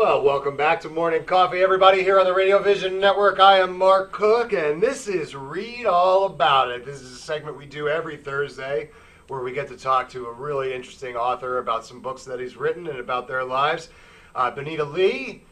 Well, welcome back to Morning Coffee, everybody, here on the Radio Vision Network. I am Mark Cook, and this is Read All About It. This is a segment we do every Thursday where we get to talk to a really interesting author about some books that he's written and about their lives. Uh, Benita Lee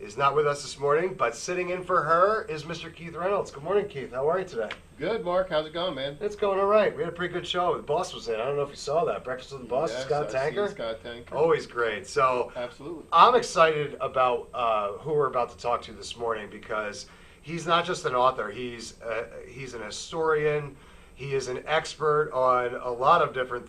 is not with us this morning, but sitting in for her is Mr. Keith Reynolds. Good morning, Keith. How are you today? Good, Mark. How's it going, man? It's going all right. We had a pretty good show. The boss was in. I don't know if you saw that. Breakfast with the Boss, Yes, Scott I've Tanker. Scott Tanker. Always great. So Absolutely. I'm excited about uh, who we're about to talk to this morning because he's not just an author. He's uh, he's an historian. He is an expert on a lot of different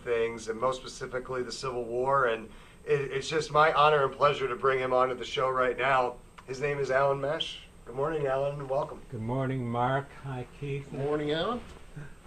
things, and most specifically the Civil War. And it, it's just my honor and pleasure to bring him onto the show right now. His name is Allen Mesch. Good morning, Allen, and welcome. Good morning, Mark. Hi, Keith. Good Morning, Alan.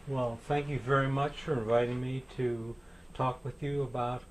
Well, thank you very much for inviting me to talk with you about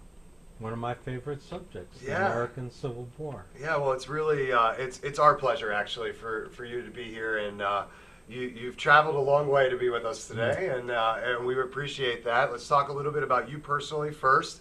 one of my favorite subjects, the American Civil War. Yeah, well, it's really uh, it's it's our pleasure actually for, for you to be here, and uh, you you've traveled a long way to be with us today, and uh, and we appreciate that. Let's talk a little bit about you personally first.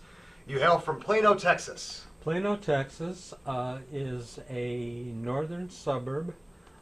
You hail from Plano, Texas. Plano, Texas uh, is a northern suburb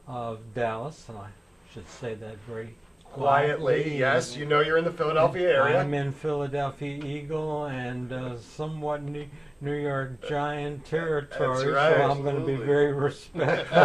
of Dallas, and I should say that very Quietly, yes, you know you're in the Philadelphia area. I'm in Philadelphia Eagle and uh, somewhat New, New York Giant territory, right. so I'm going to be very respectful.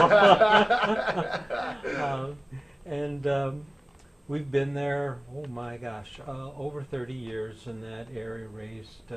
uh, and um, we've been there, oh my gosh, uh, over 30 years in that area, raised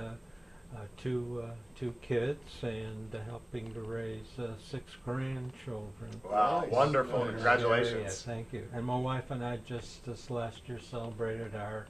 uh, two, uh, two kids and uh, helping to raise uh, six grandchildren. wow, Nice, wonderful! nice. Yeah, Congratulations. thank you. And my wife and I just this last year celebrated our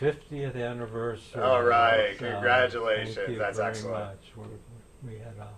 50th anniversary. All right, So, congratulations. Thank you That's very excellent. Much. We're, we had a,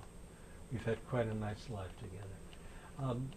we've had quite a nice life together. Um,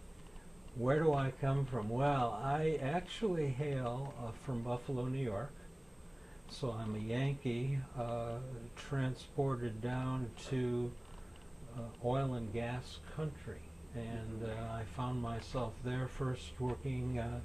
where do I come from? Well, I actually hail uh, from Buffalo, New York. So I'm a Yankee, uh, transported down to uh, oil and gas country. And uh, I found myself there first working uh,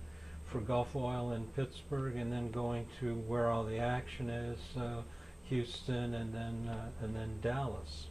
for Gulf Oil in Pittsburgh and then going to where all the action is, uh, Houston and then, uh, and then Dallas.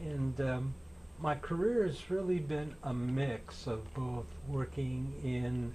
And um, my career has really been a mix of both working in,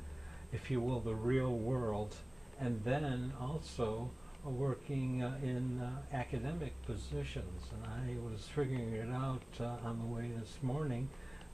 if you will, the real world and then also working uh, in uh, academic positions. And I was figuring it out uh, on the way this morning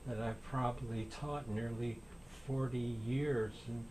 that I've probably taught nearly 40 years in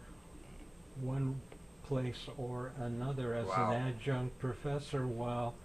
one place or another as Wow. an adjunct professor while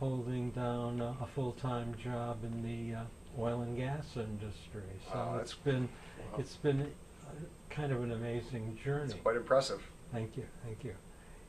holding down uh, a full-time job in the uh, oil and gas industry. So Wow, it's been Wow. it's been uh, kind of an amazing journey. It's quite impressive. Thank you, thank you.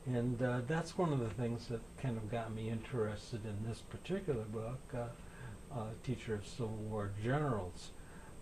And uh, that's one of the things that kind of got me interested in this particular book, uh, uh, Teacher of Civil War Generals.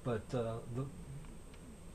But uh, the,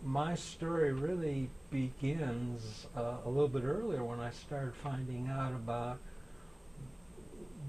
my story really begins uh, a little bit earlier when I started finding out about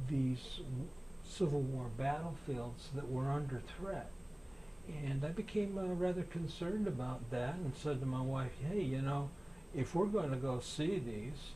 these Civil War battlefields that were under threat. And I became uh, rather concerned about that and said to my wife, hey, you know, if we're going to go see these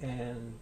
and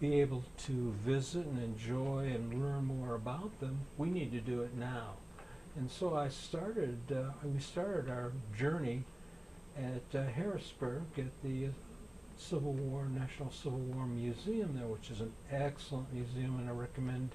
be able to visit and enjoy and learn more about them, we need to do it now. And so I started, uh, we started our journey at uh, Harrisburg at the uh, Civil War, National Civil War Museum there, which is an excellent museum, and I recommend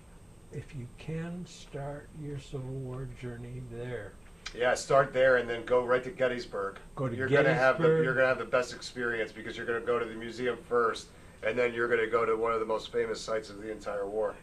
if you can start your Civil War journey there. Yeah, start there and then go right to Gettysburg. Go to you're gonna have the you're gonna have the best experience because you're gonna go to the museum first, and then you're gonna go to one of the most famous sites of the entire war.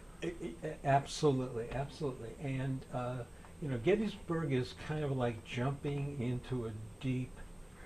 Absolutely, absolutely. And, uh, you know, Gettysburg is kind of like jumping into a deep,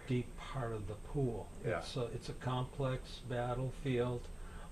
deep part of the pool. Yeah. It's a, it's a complex battlefield.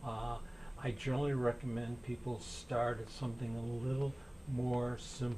Uh, I generally recommend people start at something a little more sim-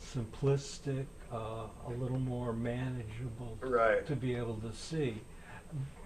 simplistic, uh, a little more manageable Right. to be able to see.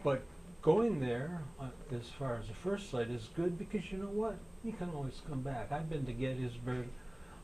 But going there, uh, as far as the first site, is good because you know what? You can always come back. I've been to Gettysburg,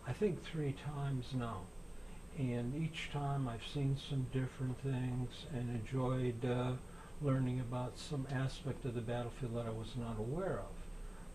I think three times now. And each time I've seen some different things and enjoyed uh, learning about some aspect of the battlefield that I was not aware of.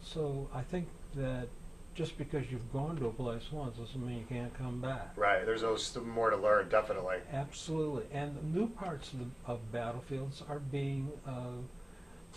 So I think that just because you've gone to a place once doesn't mean you can't come back. Right. There's always still more to learn, definitely. Absolutely, and the new parts of, the, of battlefields are being uh,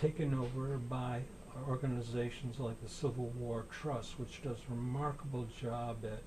taken over by organizations like the Civil War Trust, which does a remarkable job at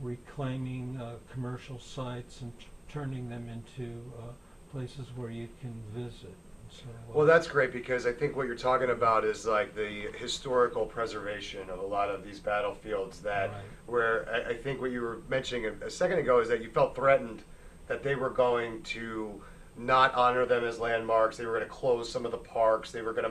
reclaiming uh, commercial sites and t- turning them into uh, places where you can visit. So, uh, Well, that's great because I think what you're talking about is like the historical preservation of a lot of these battlefields that Right. where I, I think what you were mentioning a, a second ago is that you felt threatened that they were going to not honor them as landmarks. They were going to close some of the parks. They were going to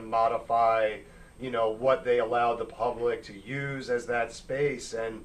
modify, you know, what they allowed the public to use as that space. And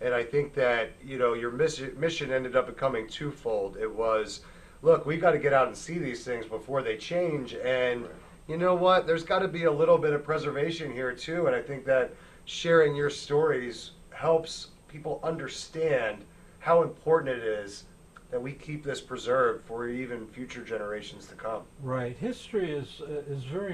and I think that you know your mission mission ended up becoming twofold. It was, look, we've got to get out and see these things before they change. And Right. you know what? There's got to be a little bit of preservation here too. And I think that sharing your stories helps people understand how important it is that we keep this preserved for even future generations to come. Right. History is uh, is very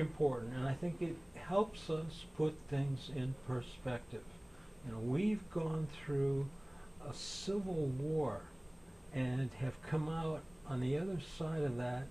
important, and I think it helps us put things in perspective. You know, we've gone through a civil war, and have come out on the other side of that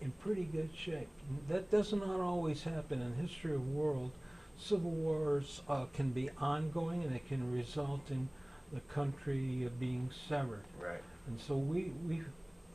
in pretty good shape. That does not always happen in history of the world. Civil wars uh, can be ongoing, and it can result in the country uh, being severed. Right. And so we, we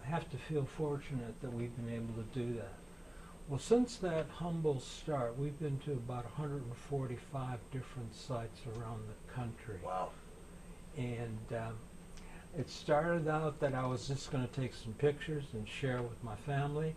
have to feel fortunate that we've been able to do that. Well, since that humble start, we've been to about 145 different sites around the country. Wow. And um, it started out that I was just going to take some pictures and share with my family.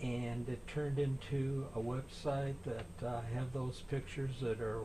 And it turned into a website that uh, have those pictures that are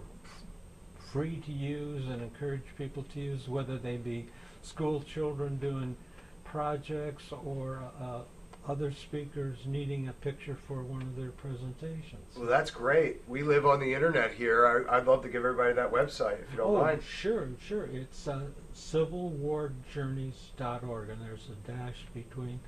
free to use and encourage people to use, whether they be school children doing projects or uh, other speakers needing a picture for one of their presentations. Well, that's great. We live on the internet here. I, I'd love to give everybody that website if you don't oh, mind. sure, sure. It's uh, civilwarjourneys.org, and there's a dash between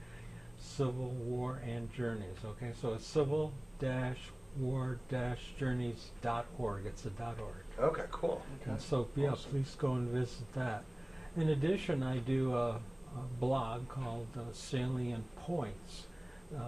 Civil War and Journeys. Okay, so it's civil dash war dash journeys.org. It's a dot org. Okay, cool. And so, yeah, Awesome. please go and visit that. In addition, I do a, a blog called uh, Salient Points uh,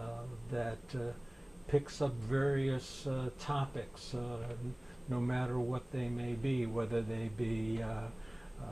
that uh, picks up various uh, topics, uh, no matter what they may be, whether they be uh, uh,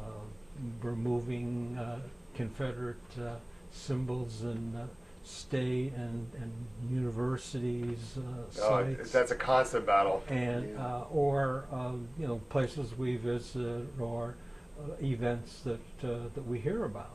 removing uh, Confederate uh, symbols in uh, state and, and universities' uh, Oh, sites that's a constant battle. and Yeah. uh, or um, you know places we visit or uh, events that uh, that we hear about.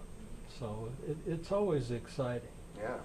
So it, it's always exciting. Yeah,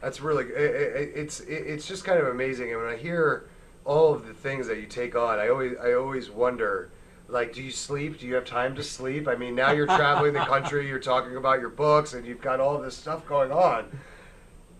that's really. i i it's it, it's just kind of amazing, and when I hear all of the things that you take on, I always I always wonder. Like, do you sleep? Do you have time to sleep? I mean, now you're traveling the country, you're talking about your books, and you've got all this stuff going on.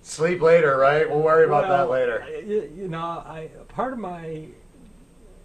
Sleep later, right? We'll worry about that later. I- y- you know, I part of my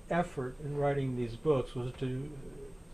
effort in writing these books was to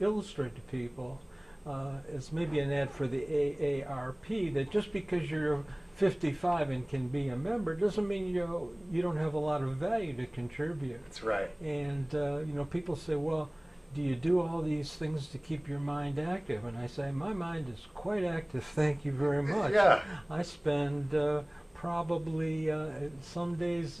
illustrate to people. Uh, it's maybe an ad for the AARP that just because you're 55 and can be a member doesn't mean you you don't have a lot of value to contribute. That's right. And uh, you know, people say, "Well, do you do all these things to keep your mind active?" And I say, "My mind is quite active. Thank you very much. Yeah. I spend uh, probably uh, some days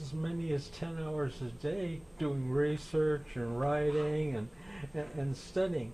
as many as ten hours a day doing research and writing and and, and studying."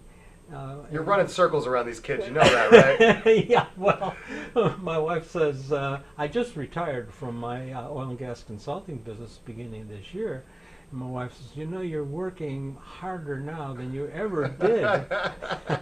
Uh, You're running circles around these kids. You know that, right? yeah, well, my wife says uh, I just retired from my uh, oil and gas consulting business beginning this year. And my wife says, "You know, you're working harder now than you ever did."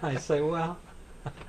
I say, "Well."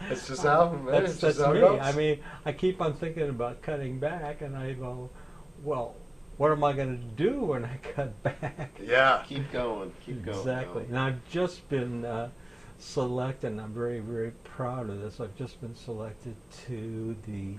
That's just how- that's, it's just that's how it me. goes. I mean, I keep on thinking about cutting back, and I go, "Well, what am I going to do when I cut back?" yeah. Keep going. Keep going. Exactly. going. And I've just been uh, selected, and I'm very, very proud of this. I've just been selected to the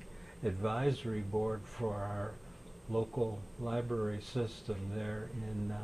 advisory board for our local library system there in uh,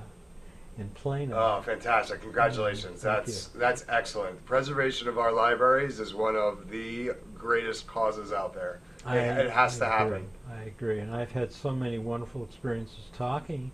in Plano. Oh, fantastic! Congratulations. Thank That's that's excellent. Preservation of our libraries is one of the greatest causes out there. I- it, it has I to happen. I agree, and I've had so many wonderful experiences talking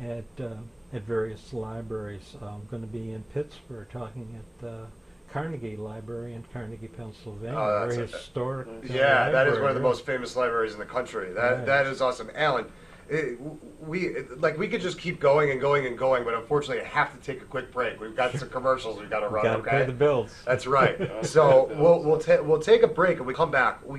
at uh, at various libraries. I'm going to be in Pittsburgh talking at the Carnegie Library in Carnegie, Pennsylvania. Oh, very that's a- historic. uh, Yeah, that is one of the most famous libraries in the country. That Right. that is awesome, Allen. It, we it- like we could just keep going and going and going, but unfortunately, I have to take a quick break. We've got some commercials we've got to run. Got to okay, pay the bills. That's right. So we'll we'll ta- we'll take a break and we come back. We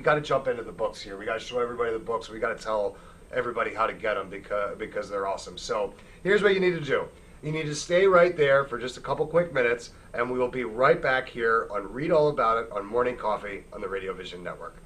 got to jump into the books here. We got to show everybody the books. We got to tell everybody how to get them because because they're awesome. So here's what you need to do. You need to stay right there for just a couple quick minutes, and we will be right back here on Read All About It on Morning Coffee on the Radio Vision Network.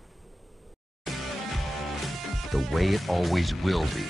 the way it always will be.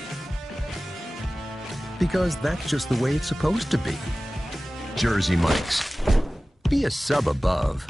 Because that's just the way it's supposed to be. Jersey Mike's. Be a sub above.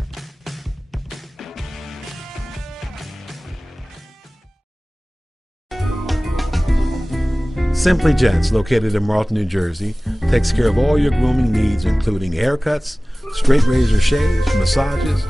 Simply Gents, located in Marlton, New Jersey, takes care of all your grooming needs, including haircuts, straight razor shaves, massages,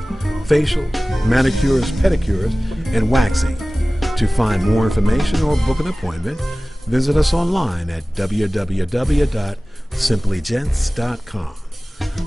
facials, manicures, pedicures, and waxing. To find more information or book an appointment, visit us online at www.simplygents.com.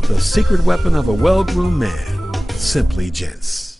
The secret weapon of a well groomed man, Simply Gents.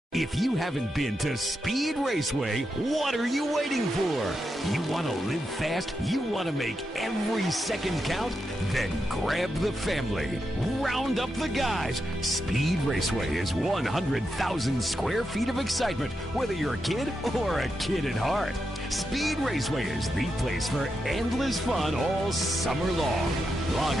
If you haven't been to Speed Raceway, what are you waiting for? You want to live fast? You want to make every second count? Then grab the family. Round up the guys. Speed Raceway is 100,000 square feet of excitement, whether you're a kid or a kid at heart. Speed Raceway is the place for endless fun all summer long. Log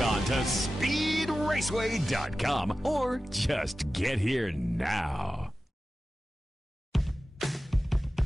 on to speedraceway.com or just get here now.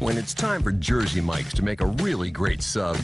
When it's time for Jersey Mike's to make a really great sub,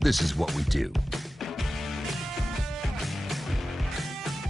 this is what we do.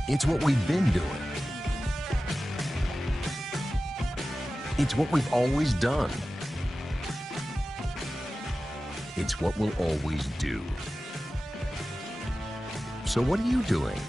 It's what we've been doing. It's what we've always done. It's what we'll always do. So what are you doing?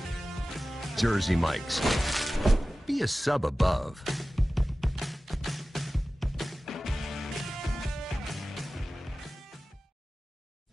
Jersey Mike's. Be a sub above.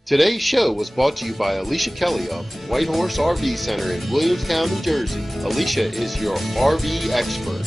Today's show was brought to you by Alicia Kelly of Whitehorse RV Center in Williamstown, New Jersey. Alicia is your RV expert.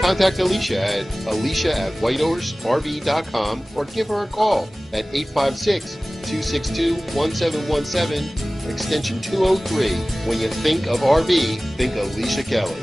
Contact Alicia at alicia at whitehorserv.com or give her a call at 856-262-1717, extension 203. When you think of RV, think Alicia Kelly.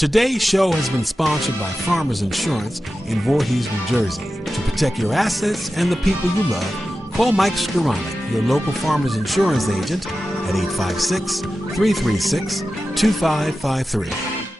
Today's show has been sponsored by Farmers Insurance in Voorhees, New Jersey. To protect your assets and the people you love, call Mike Skoranek, your local Farmers Insurance agent, at 856 336 2553.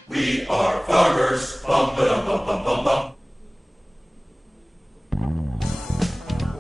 we are farmers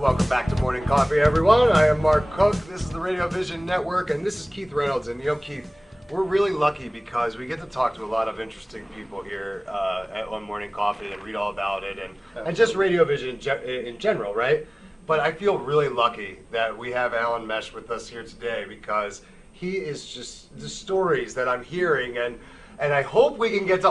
Welcome back to Morning Coffee, everyone. I am Mark Cook. This is the Radio Vision Network, and this is Keith Reynolds. And you know, Keith, we're really lucky because we get to talk to a lot of interesting people here uh, at One Morning Coffee and read all about it, and, and just Radio Vision in, ge- in general, right? But I feel really lucky that we have Allen Mesch with us here today because he is just the stories that I'm hearing and. And I hope we can get to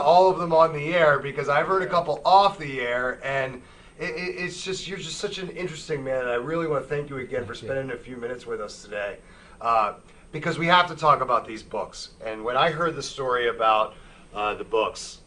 all of them on the air because I've heard a couple off the air, and it, it, it's just you're just such an interesting man, and I really want to thank you again for spending a few minutes with us today, uh, because we have to talk about these books. And when I heard the story about uh, the books,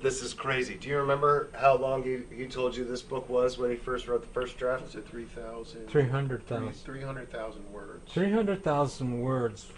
this is crazy. Do you remember how long he, he told you this book was when he first wrote the first draft? Was it 3,000? 300,000. 300,000 words. 300,000 words,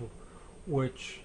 which,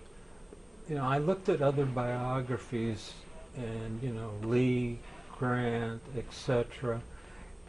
you know, I looked at other biographies and, you know, Lee, Grant, etc.,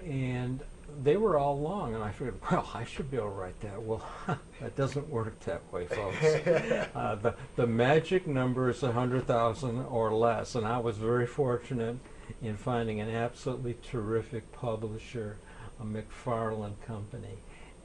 and they were all long. And I figured, well, I should be able to write that. Well, that doesn't work that way, folks. uh, the, the magic number is 100,000 or less, and I was very fortunate in finding an absolutely terrific publisher, a McFarland Company,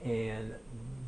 and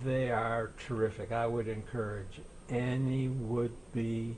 they are terrific. I would encourage any would-be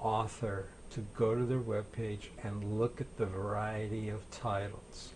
author to go to their webpage and look at the variety of titles,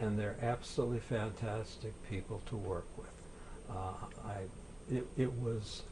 and they're absolutely fantastic people to work with. Uh, I, it, it was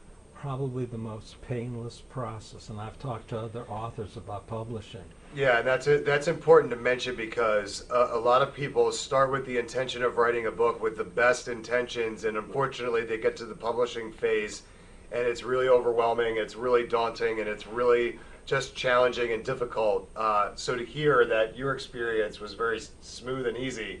probably the most painless process, and I've talked to other authors about publishing. Yeah, and that's it. That's important to mention because a, a lot of people start with the intention of writing a book with the best intentions, and unfortunately, they get to the publishing phase, and it's really overwhelming. It's really daunting, and it's really just challenging and difficult. Uh, so to hear that your experience was very smooth and easy,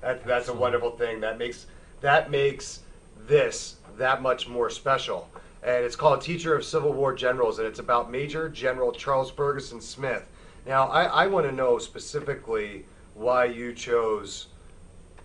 that, that's a wonderful thing. That makes that makes this that much more special. And it's called Teacher of Civil War Generals, and it's about Major General Charles Ferguson Smith. Now, I, I want to know specifically why you chose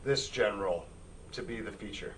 this general to be the feature.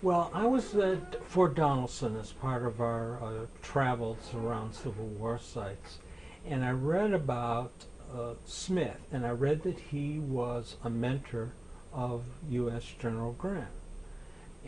Well, I was at Fort Donelson as part of our uh, travels around Civil War sites, and I read about uh, Smith, and I read that he was a mentor of U.S. General Grant.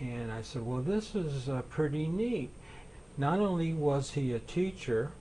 And I said, well, this is uh, pretty neat. Not only was he a teacher,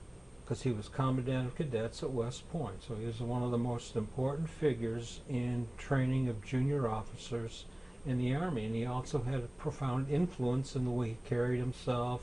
because he was commandant of cadets at West Point, so he was one of the most important figures in training of junior officers in the Army, and he also had a profound influence in the way he carried himself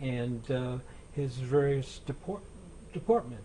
and uh, his various deport- deportment.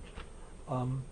Um,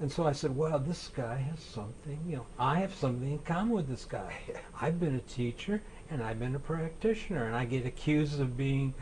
and so I said, well, this guy has something, you know, I have something in common with this guy. I've been a teacher and I've been a practitioner, and I get accused of being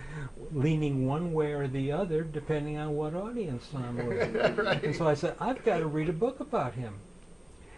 leaning one way or the other depending on what audience I'm with. And so I said, I've got to read a book about him.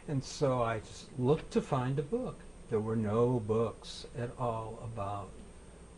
And so I just looked to find a book. There were no books at all about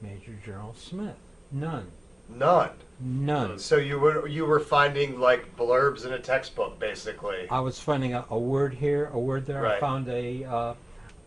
Major General Smith. None. None. None. So you were you were finding like blurbs in a textbook, basically. I was finding a, a word here, a word there. I found a, uh,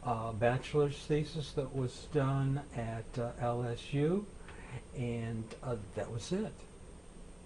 uh bachelor's thesis that was done at uh, LSU, and uh, that was it.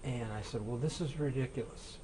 And I said, well, this is ridiculous.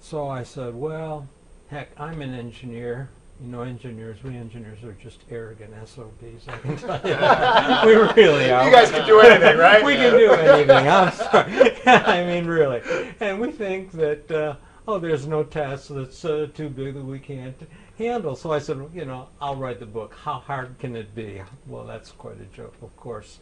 So I said, well, heck, I'm an engineer. You know, engineers, we engineers are just arrogant SOBs. I can tell you. we really are. You guys can do anything, right? we can do anything. I'm sorry. I mean, really. And we think that, uh, oh, there's no task that's uh, too big that we can't handle. So I said, you know, I'll write the book. How hard can it be? Well, that's quite a joke, of course.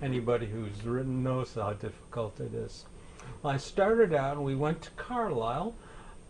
Anybody who's written knows how difficult it is. Well, I started out, and we went to Carlisle,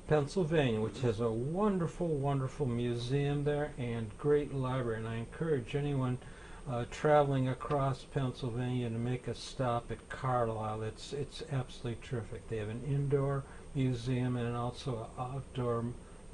Pennsylvania, which has a wonderful, wonderful museum there and great library. And I encourage anyone uh, traveling across Pennsylvania to make a stop at Carlisle. It's it's absolutely terrific. They have an indoor museum and also an outdoor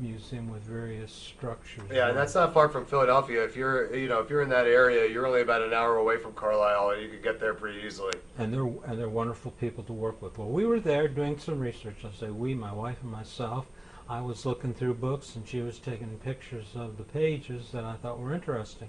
museum with various structures. Yeah, and that's not far from Philadelphia. If you're, you know, if you're in that area, you're only about an hour away from Carlisle, and you could get there pretty easily. and they're and they're wonderful people to work with. Well, we were there doing some research. I say we, my wife and myself. I was looking through books, and she was taking pictures of the pages that I thought were interesting.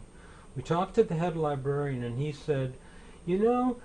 We talked to the head librarian, and he said, "You know,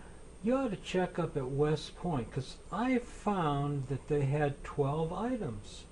you ought to check up at West Point because I found that they had 12 items."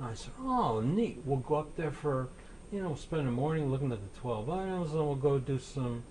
I said, "Oh, neat. We'll go up there for, you know, spend a morning looking at the 12 items, and we'll go do some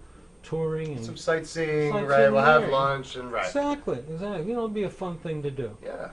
touring and Some sightseeing, Sightseeing right? We'll have there. lunch and right. Exactly, exactly. You know, it'll be a fun thing to do. Yeah.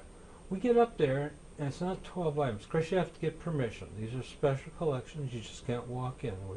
We get up there, and it's not 12 items. Of course, you have to get permission. These are special collections. You just can't walk in. We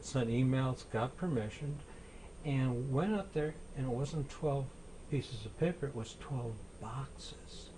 sent emails, got permission, and went up there, and it wasn't 12 pieces of paper. It was 12 boxes.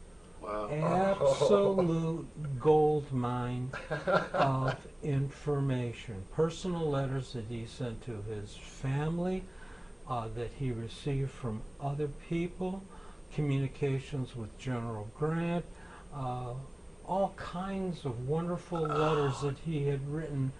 Wow. Absolute gold mine of information. Personal letters that he sent to his family, uh, that he received from other people, communications with General Grant, uh, all kinds of wonderful letters that he had written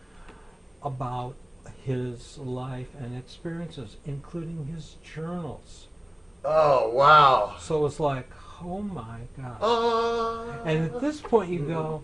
about his life and experiences, including his journals. Oh wow. So it's like, oh my God. Oh. And at this point, you go,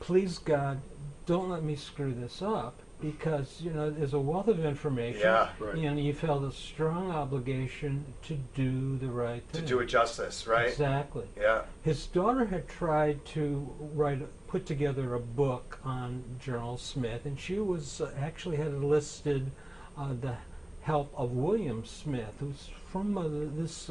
please God, don't let me screw this up because you know there's a wealth of information. Yeah. Right. You know, you felt a strong obligation to do the right thing To do it justice, right? Exactly. Yeah. His daughter had tried to write, put together a book on General Smith, and she was uh, actually had enlisted uh, the help of William Smith, who's from uh, this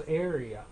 area,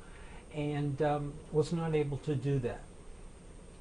and um, was not able to do that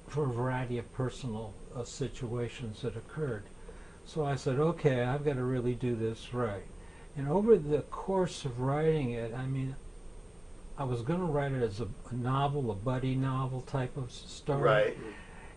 for a variety of personal uh, situations that occurred. So I said, okay, I've got to really do this right. And over the course of writing it, I mean, I was going to write it as a, a novel, a buddy novel type of story. Right.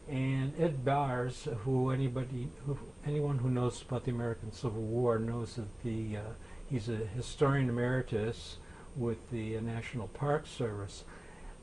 And Ed Bearss, who anybody, who, anyone who knows about the American Civil War knows that the uh, he's a historian emeritus with the National Park Service.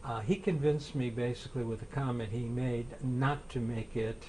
Uh, he convinced me basically with a comment he made not to make it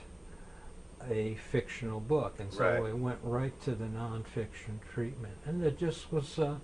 a fictional book, and so Right. I went right to the nonfiction treatment, and it just was, uh,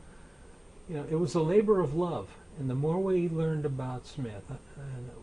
you know, it was a labor of love. And the more we learned about Smith, uh,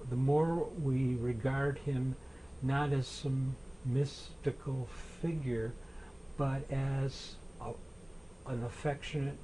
the more we regard him not as some mystical figure, but as a, an affectionate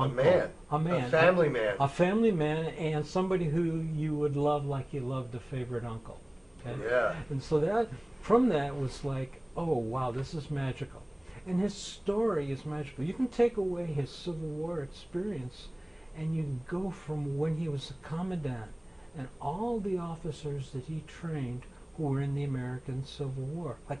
A uncle, man. a man, A family man. a family man, and somebody who you would love like you loved a favorite uncle. Okay? Yeah. And so that from that was like, oh wow, this is magical. And his story is magical. You can take away his Civil War experience and you can go from when he was a commandant and all the officers that he trained who were in the American Civil War, like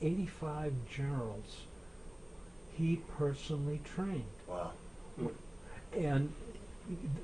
85 generals, he personally trained Wow. And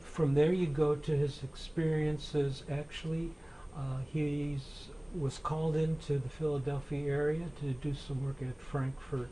from there you go to his experiences. Actually, uh, he's was called into the Philadelphia area to do some work at Frankford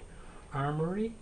Armory.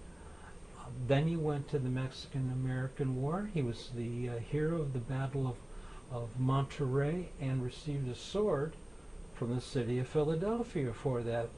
Uh, then he went to the Mexican-American War. He was the uh, hero of the Battle of, of Monterrey and received a sword from the city of Philadelphia for that.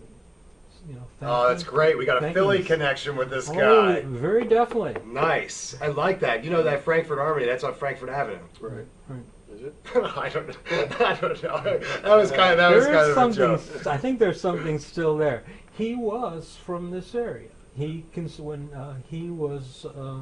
You know, Oh, that's thank- great. We got a thank Philly you. connection with this Oh, guy. very definitely. Nice. I like that. You know that Frankford Armory, that's on Frankford Avenue. Right. Right. Is it? I don't know. I don't know. That was kind of that was kind is of a joke. I think there's something still there. He was from this area. He cons- when uh, he was uh,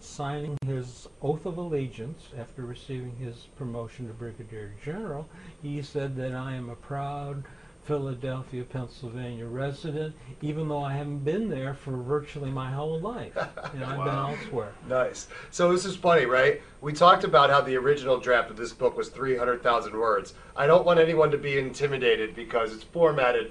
signing his oath of allegiance after receiving his promotion to brigadier general, he said that I am a proud Philadelphia, Pennsylvania resident, even though I haven't been there for virtually my whole life. You know, I've been elsewhere. Nice. So this is funny, right? We talked about how the original draft of this book was 300,000 words. I don't want anyone to be intimidated because it's formatted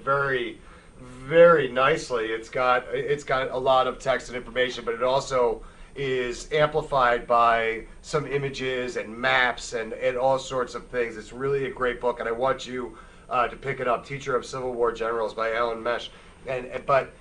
very, very nicely. It's got it's got a lot of text and information, but it also is amplified by some images and maps and, and all sorts of things. It's really a great book, and I want you uh, to pick it up. Teacher of Civil War Generals by Allen Mesch. And, and but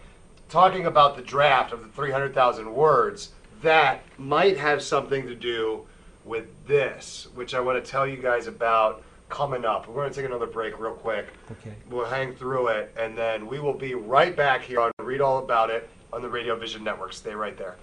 talking about the draft of the 300,000 words, that might have something to do with this, which I want to tell you guys about coming up. We're going to take another break real quick. Okay. We'll hang through it, and then we will be right back here on Read All About It on the Radio Vision Network. Stay right there.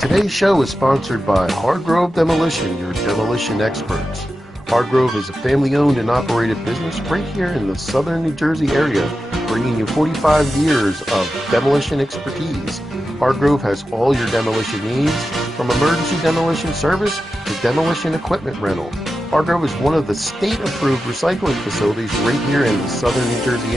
Today's show is sponsored by Hardgrove Demolition, your demolition experts. Hardgrove is a family owned and operated business right here in the southern New Jersey area, bringing you 45 years of demolition expertise. Hardgrove has all your demolition needs, from emergency demolition service to demolition equipment rental. Hardgrove is one of the state approved recycling facilities right here in the southern New Jersey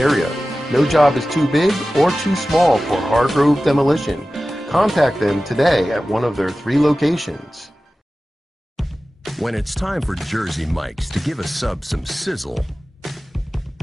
area. No job is too big or too small for Hardgrove Demolition. Contact them today at one of their three locations. When it's time for Jersey Mike's to give a sub some sizzle,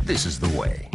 this is the way.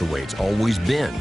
The way it's always been.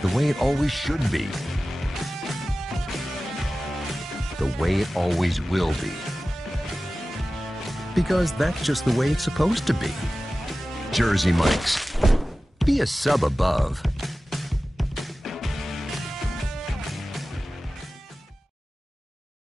The way it always should be. The way it always will be. Because that's just the way it's supposed to be. Jersey Mike's. Be a sub above.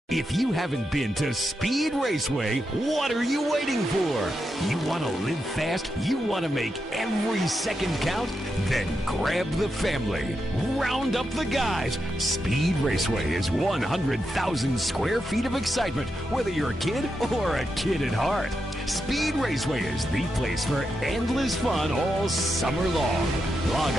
If you haven't been to Speed Raceway, what are you waiting for? You want to live fast? You want to make every second count? Then grab the family. Round up the guys. Speed Raceway is 100,000 square feet of excitement, whether you're a kid or a kid at heart. Speed Raceway is the place for endless fun all summer long. Log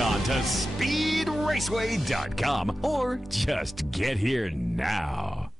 on to speedraceway.com or just get here now.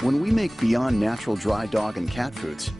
When we make Beyond Natural Dry Dog and Cat Foods,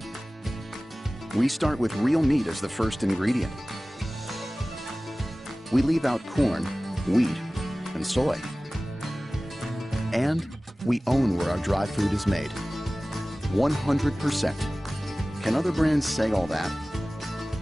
we start with real meat as the first ingredient. We leave out corn, wheat, and soy. And we own where our dry food is made. 100%. Can other brands say all that?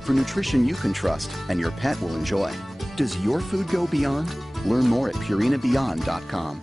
For nutrition you can trust and your pet will enjoy. Does your food go beyond? Learn more at purinabeyond.com.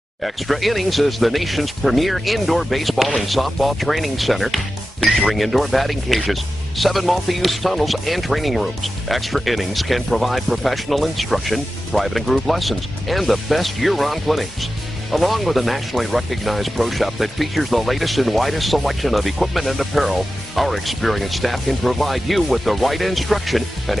Extra Innings is the nation's premier indoor baseball and softball training center, featuring indoor batting cages, seven multi-use tunnels, and training rooms. Extra Innings can provide professional instruction, private and group lessons, and the best year-round clinics. Along with a nationally recognized pro shop that features the latest and widest selection of equipment and apparel, our experienced staff can provide you with the right instruction and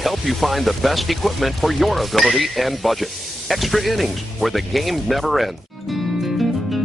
help you find the best equipment for your ability and budget. Extra Innings, where the game never ends.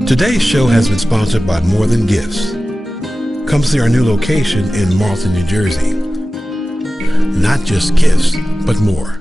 Today's show has been sponsored by More Than Gifts. Come see our new location in Marlton, New Jersey. Not just gifts, but more.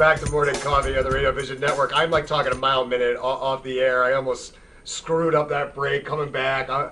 Back to Morning Coffee on the Radio Vision Network. I'm like talking a mile a minute off the air. I almost screwed up that break coming back. I,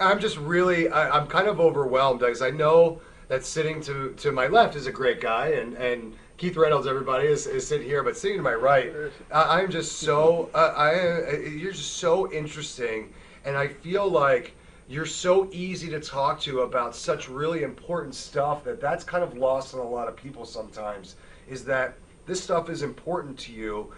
I'm just really, I, I'm kind of overwhelmed because I know that sitting to, to my left is a great guy, and, and Keith Reynolds, everybody, is, is sitting here, but sitting to my right, I, I'm just so, uh, I, you're just so interesting, and I feel like you're so easy to talk to about such really important stuff that that's kind of lost on a lot of people sometimes is that this stuff is important to you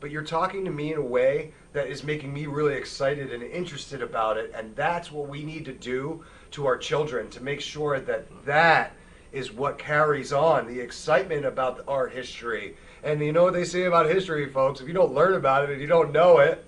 but you're talking to me in a way that is making me really excited and interested about it and that's what we need to do to our children to make sure that that is what carries on the excitement about our history. And you know what they say about history folks if you don't learn about it and you don't know it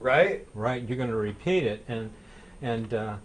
right? Right, you're going to repeat it, and and uh,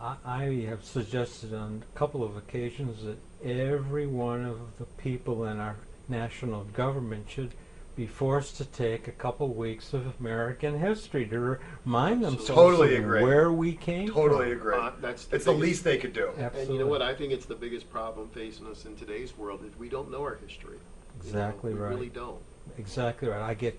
I, I have suggested on a couple of occasions that every one of the people in our national government should be forced to take a couple weeks of American history to remind themselves Totally of agree. where we came totally from. agree Uh, that's the it's the least they could do Absolutely. And you know what? I think it's the biggest problem facing us in today's world is we don't know our history. You know, we right. really don't. Exactly right. I get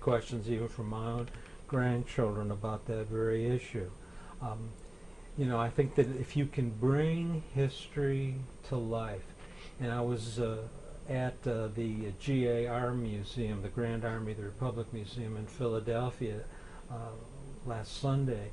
questions even from my own grandchildren about that very issue. Um, you know, I think that if you can bring history to life, and I was uh, at uh, the GAR Museum, the Grand Army of the Republic Museum in Philadelphia uh, last Sunday,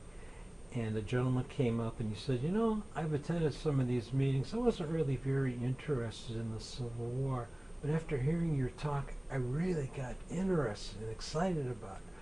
and a gentleman came up and he said, You know, I've attended some of these meetings. I wasn't really very interested in the Civil War, but after hearing your talk, I really got interested and excited about it.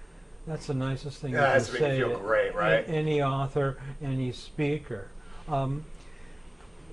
That's the nicest thing Yeah, you can say feel great, right? any author, any speaker. Um,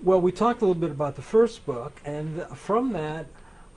well, we talked a little bit about the first book, and from that,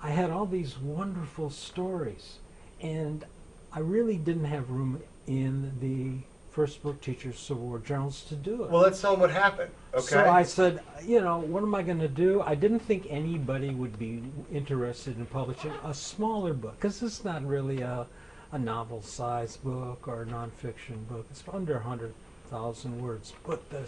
I had all these wonderful stories, and I really didn't have room in the first book, Teachers Civil War Generals, to do it. well let's tell them what happened okay So I said, you know, what am I going to do? I didn't think anybody would be interested in publishing a smaller book because it's not really a, a novel-sized book or a nonfiction book. It's under 100,000 words, but the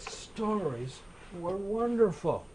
stories were wonderful.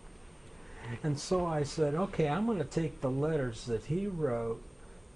And so I said, okay, I'm going to take the letters that he wrote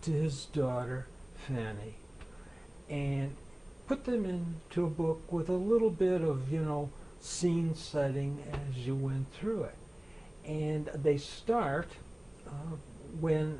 to his daughter, Fanny, and put them into a book with a little bit of, you know, scene setting as you went through it. And they start uh, when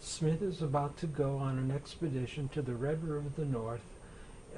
Smith is about to go on an expedition to the Red River of the North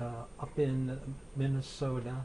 uh, up in Minnesota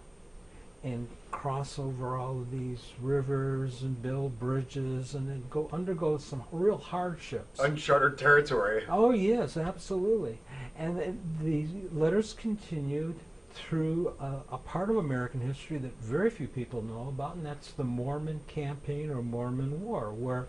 and cross over all of these rivers and build bridges and then go undergo some real hardships. uncharted territory Oh yes, absolutely. And th- the letters continued through a, a part of American history that very few people know about, and that's the Mormon campaign or Mormon War, where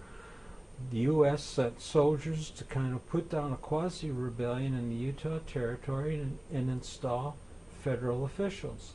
the U.S. sent soldiers to kind of put down a quasi-rebellion in the Utah Territory and, and install federal officials.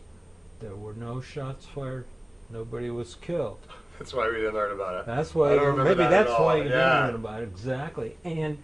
There were no shots fired. Nobody was killed. that's why we didn't learn about it That's why remember maybe that at that's why you yeah. didn't learn about it exactly. And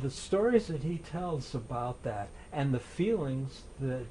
the stories that he tells about that and the feelings that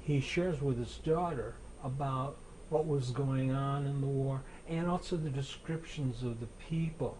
he shares with his daughter about what was going on in the war and also the descriptions of the people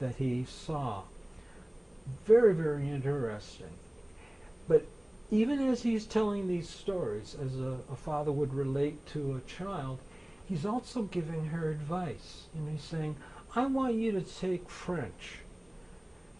that he saw. Very, very interesting. But even as he's telling these stories, as a, a father would relate to a child, he's also giving her advice. And he's saying, I want you to take French.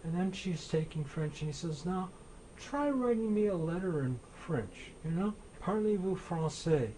And then she's taking French, and he says, Now, try writing me a letter in French, you know? Parlez-vous français?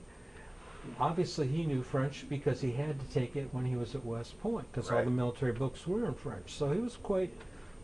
Obviously, he knew French because he had to take it when he was at West Point because all the military books were in French. So he was quite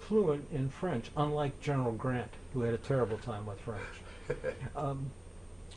fluent in French, unlike General Grant, who had a terrible time with French. um,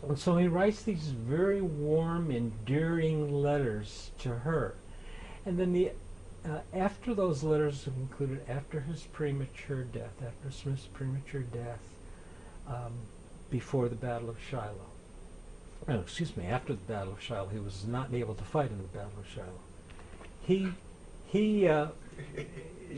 and so he writes these very warm, endearing letters to her. And then the uh, after those letters concluded, after his premature death, after Smith's premature death, um, before the Battle of Shiloh. No, excuse me, after the Battle of Shiloh, he was not able to fight in the Battle of Shiloh. He, he, uh,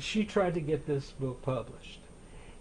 she tried to get this book published,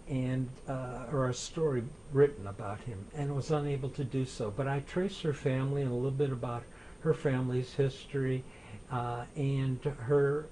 and uh, or a story written about him, and was unable to do so. But I traced her family and a little bit about her family's history, uh, and her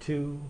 to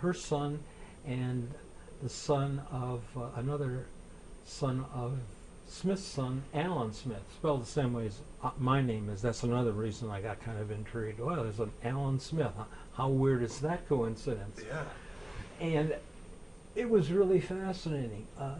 her son and the son of uh, another son of Smith's son, Allen Smith, spelled the same way as uh, my name is. That's another reason I got kind of intrigued. Well, there's an Allen Smith. How, how weird is that coincidence? Yeah. And it was really fascinating. Uh,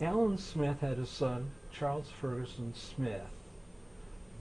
Allen Smith had a son, Charles Ferguson Smith,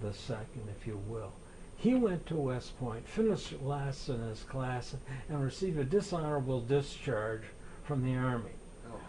the second, if you will. He went to West Point, finished last in his class, and received a dishonorable discharge from the Army. Oh.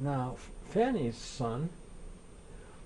Now, Fanny's son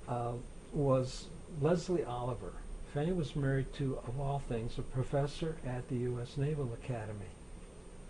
uh, was Leslie Oliver. Fanny was married to, of all things, a professor at the U.S. Naval Academy.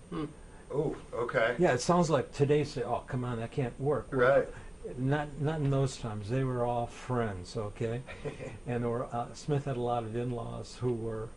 Hmm. Oh, okay. Yeah, it sounds like today say, "Oh, come on, that can't work." Well, Right. Not not in those times. They were all friends, okay. and there were, uh, Smith had a lot of in-laws who were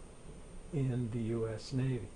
in the U.S. Navy.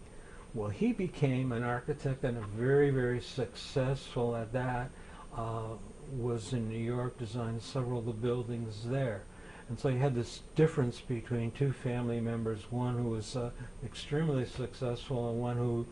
Well, he became an architect and a very very successful at that. Uh, was in New York, designed several of the buildings there. And so you had this difference between two family members, one who was uh, extremely successful and one who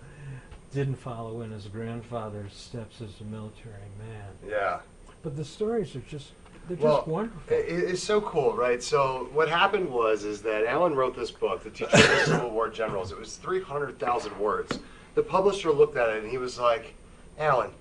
didn't follow in his grandfather's steps as a military man. Yeah. But the stories are just, they're Well, just wonderful. it's so cool, right? So what happened was is that Allen wrote this book, The Teacher of the Civil War Generals. It was 300,000 words. The publisher looked at it and he was like, Allen,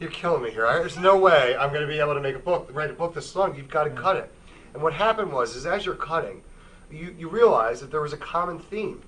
you're killing me here. There's no way I'm going to be able to make a book, write a book this long. You've got to cut it. And what happened was is as you're cutting, you, you realize that there was a common theme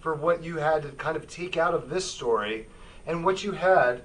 for what you had to kind of take out of this story and what you had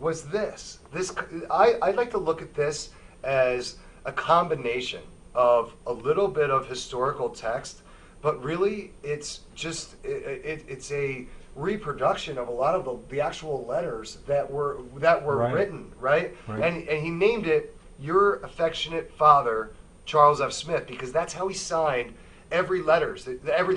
was this. This I, I like to look at this as a combination of a little bit of historical text, but really it's just it, it, it's a reproduction of a lot of the, the actual letters that were that were Right. written, right? Right. And and he named it Your Affectionate Father, Charles F. Smith, because that's how he signed every letters, every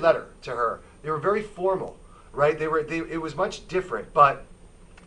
letter to her. They were very formal, right? They were they, it was much different, but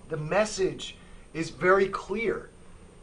the message is very clear.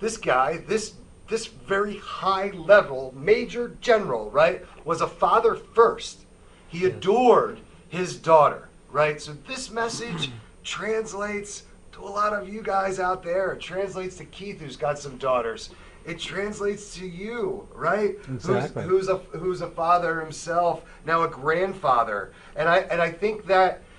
This guy, this this very high level major general, right, was a father first. He adored his daughter, right? So this message translates to a lot of you guys out there. It translates to Keith, who's got some daughters. It translates to you, right? Exactly. Who's, who's a who's a father himself, now a grandfather. And I and I think that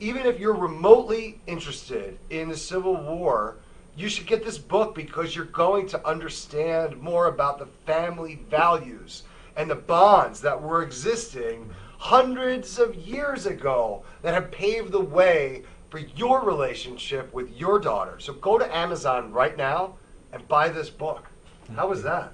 even if you're remotely interested in the Civil War, you should get this book because you're going to understand more about the family values and the bonds that were existing hundreds of years ago that have paved the way for your relationship with your daughter. So go to Amazon right now and buy this book. How was that?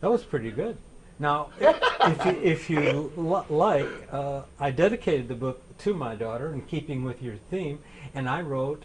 That was pretty good. Now, if you, if you like, uh, I dedicated the book to my daughter in keeping with your theme, and I wrote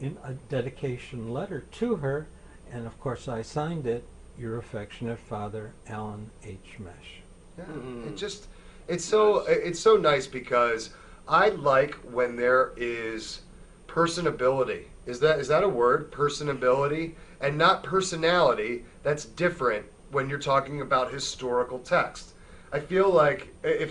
in a dedication letter to her, and of course I signed it, Your affectionate father, Allen H. Mesch. Yeah, it just it's so it's so nice because I like when there is personability. Is that is that a word? Personability and not personality. That's different when you're talking about historical text. I feel like if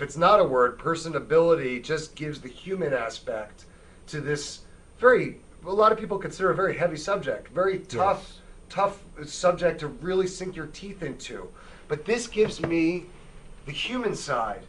it's not a word, personability just gives the human aspect to this very a lot of people consider a very heavy subject, very tough tough subject to really sink your teeth into. But this gives me the human side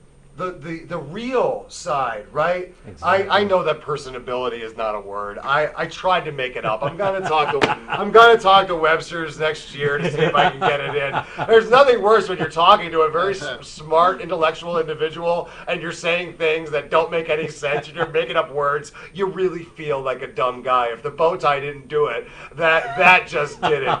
the, the, the real side, right? I, I know that personability is not a word. I, I tried to make it up. I'm gonna talk to I'm gonna talk to Webster's next year to see if I can get it in. There's nothing worse when you're talking to a very s- smart, intellectual individual and you're saying things that don't make any sense and you're making up words. You really feel like a dumb guy. If the bow tie didn't do it, that that just did it.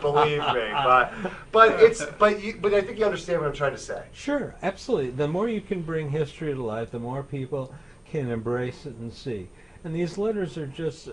Believe me. But but it's but you, but I think you understand what I'm trying to say. Sure, absolutely. The more you can bring history to life, the more people can embrace it and see. And these letters are just,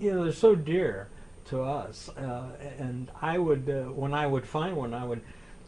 you know, they're so dear to us. Uh, and I would, uh, when I would find one, I would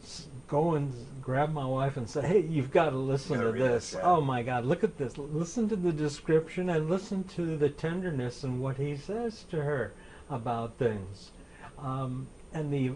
s- go and grab my wife and say, "Hey, you've got to listen this. this, yeah. Oh my God, look at this! Listen to the description and listen to the tenderness and what he says to her about things." Um, and the,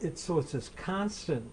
it's so it's this constant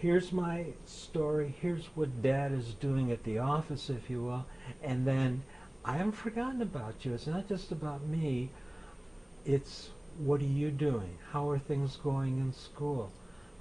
here's my story, here's what dad is doing at the office, if you will, and then I haven't forgotten about you. It's not just about me, it's what are you doing? How are things going in school?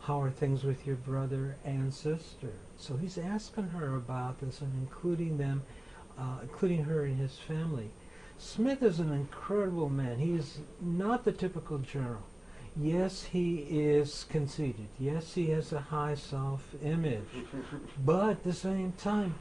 How are things with your brother and sister? So he's asking her about this and including them, uh, including her in his family. Smith is an incredible man. He's not the typical general. Yes, he is conceited. Yes, he has a high self-image. but at the same time,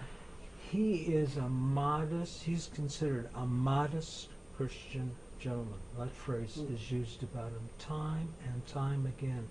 he is a modest, he's considered a modest Christian gentleman. That phrase hmm. is used about him time and time again.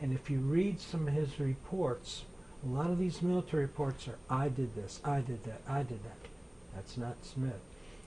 And if you read some of his reports, a lot of these military reports are, I did this, I did that, I did that. That's not Smith.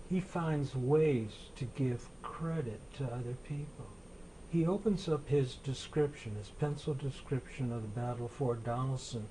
He finds ways to give credit to other people. He opens up his description, his pencil description of the Battle of Fort Donelson,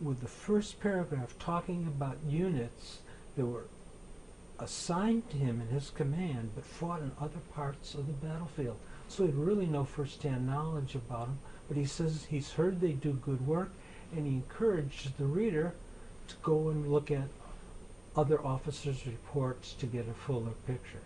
with the first paragraph talking about units that were assigned to him in his command but fought in other parts of the battlefield. So he had really no first-hand knowledge about them, but he says he's heard they do good work, and he encouraged the reader to go and look at other officers' reports to get a fuller picture.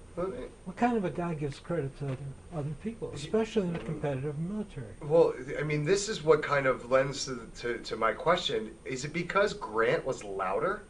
What kind of a guy gives credit to other, other people, especially in a competitive military? Well, I mean, this is what kind of lends to, to, to my question. Is it because Grant was louder?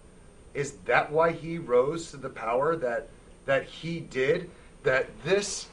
Is that why he rose to the power that that he did? That this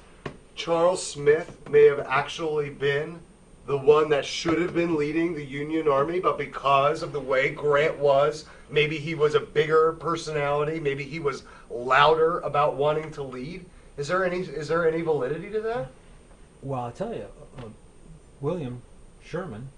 Charles Smith may have actually been the one that should have been leading the Union Army, but because of the way Grant was, maybe he was a bigger personality, maybe he was louder about wanting to lead. Is there any is there any validity to that? Well, I'll tell you, uh, William Sherman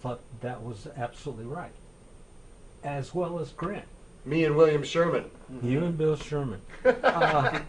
thought that was absolutely right, as well as Grant. Me and William Sherman. You and Bill Sherman. Uh,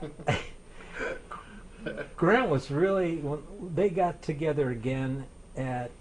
Grant was really when they got together again at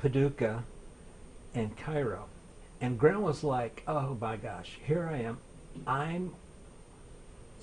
Paducah and Cairo, and Grant was like, "Oh my gosh, here I am. I'm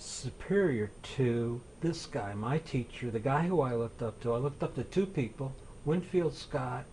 superior to this guy, my teacher, the guy who I looked up to. I looked up to two people, Winfield Scott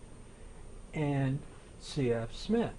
and C.F. Smith.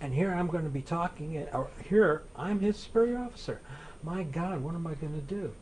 And here I'm going to be talking, at- or here I'm his superior officer. My God, what am I going to do?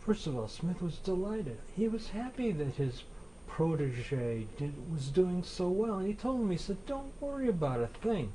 First of all, Smith was delighted. He was happy that his protege did, was doing so well. And he told him, he said, don't worry about a thing.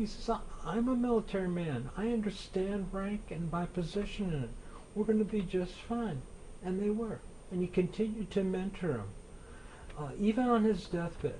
He says, "I- I'm a military man. I understand rank and my position in it. We're going to be just fine. And they were. And he continued to mentor him. Uh, even on his deathbed.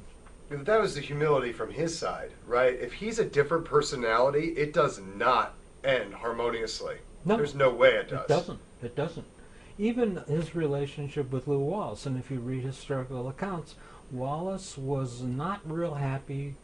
That was the humility from his side, right? If he's a different personality, it does not end harmoniously. No. There's no way it does. It doesn't. It doesn't. Even his relationship with Lew Wallace, and if you read historical accounts, Wallace was not real happy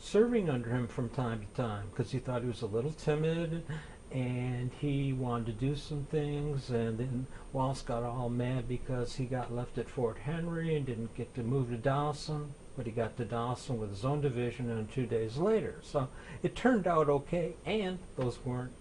serving under him from time to time because he thought he was a little timid and he wanted to do some things and then Wallace got all mad because he got left at Fort Henry and didn't get to move to Dawson but he got to Dawson with his own division and two days later. So it turned out okay and those weren't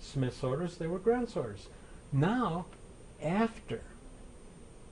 Smith's orders they were Grant's orders. Now after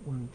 when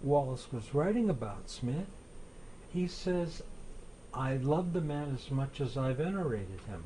Wallace was writing about Smith he says I love the man as much as I venerated him.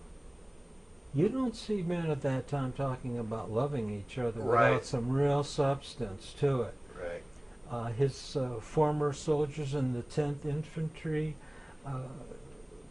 You don't see men at that time talking about loving each other Right. without some real substance to it. Right. Uh, his uh, former soldiers in the 10th Infantry uh,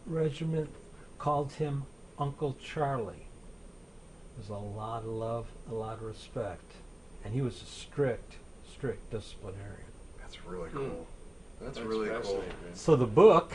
regiment called him Uncle Charlie. There's a lot of love, a lot of respect, and he was a strict, strict disciplinarian. That's really Hmm. cool. That's, That's really cool. So the book,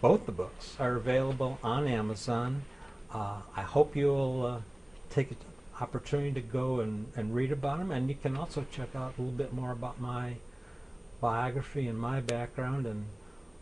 both the books, are available on Amazon. Uh, I hope you'll uh, take an opportunity to go and, and read about them, and you can also check out a little bit more about my biography and my background and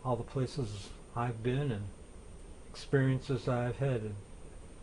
all the places I've been and experiences I've had.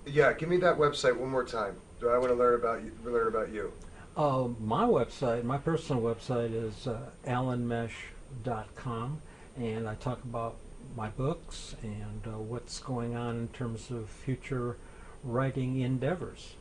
Yeah, give me that website one more time. Do I want to learn about you? Learn about you. Uh, my website, my personal website is uh, allenmesch.com, and I talk about my books and uh, what's going on in terms of future writing endeavors.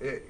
it,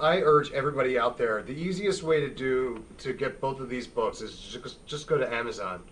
I urge everybody out there. The easiest way to do to get both of these books is just just go to Amazon.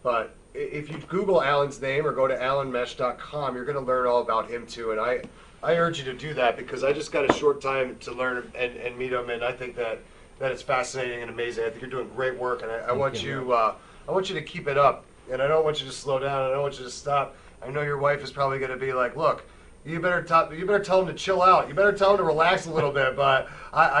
But if you Google Allen's name or go to allenmesch.com, you're going to learn all about him too. And I I urge you to do that because I just got a short time to learn and, and meet him, and I think that that is fascinating and amazing. I think you're doing great work, and I, I want you. you uh, I want you to keep it up. And I don't want you to slow down. I don't want you to stop. I know your wife is probably going to be like, look. You better tell you better tell him to chill out. You better tell him to relax a little bit. But I,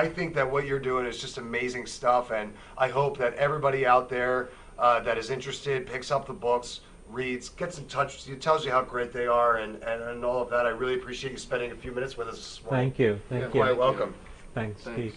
I think that what you're doing is just amazing stuff, and I hope that everybody out there uh, that is interested picks up the books, reads, gets in touch with you, tells you how great they are, and, and, and all of that. I really appreciate you spending a few minutes with us this morning. Thank you. Thank You're you. quite welcome. Thanks, Thanks.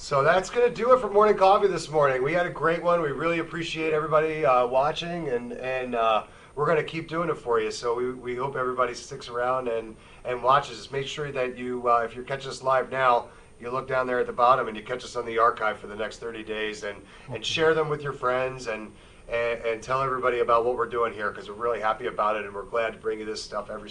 So that's going to do it for morning coffee this morning. We had a great one. We really appreciate everybody uh, watching, and and uh, we're going to keep doing it for you. So we, we hope everybody sticks around and and watches us. Make sure that you, uh, if you're catching us live now, you look down there at the bottom and you catch us on the archive for the next 30 days, and and share them with your friends and. And, and tell everybody about what we're doing here because we're really happy about it and we're glad to bring you this stuff every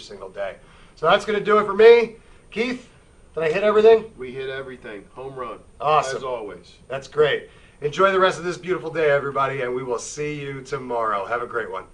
single day. So that's going to do it for me. Keith, did I hit everything? We hit everything. Home run. Awesome. As always. That's great. Enjoy the rest of this beautiful day, everybody, and we will see you tomorrow. Have a great one.